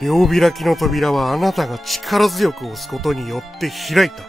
両開きの扉はあなたが力強く押すことによって開いた。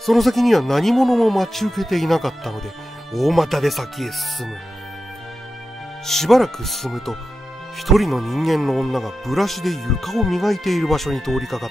その先には何者も待ち受けていなかったので、大股で先へ進む。しばらく進むと、一人の人間の女がブラシで床を磨いている場所に通りかかっ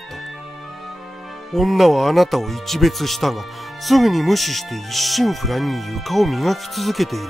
た。女はあなたを一別したが、すぐに無視して一心不乱に床を磨き続けている。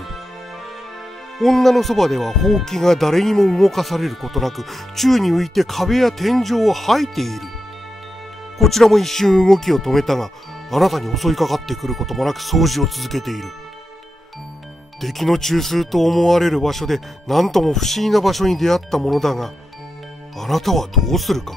女のそばではほうきが誰にも動かされることなく、宙に浮いて壁や天井を吐いている。こちらも一瞬動きを止めたが、あなたに襲いかかってくることもなく掃除を続けている。敵の中枢と思われる場所で何とも不思議な場所に出会ったものだが、あなたはどうするか？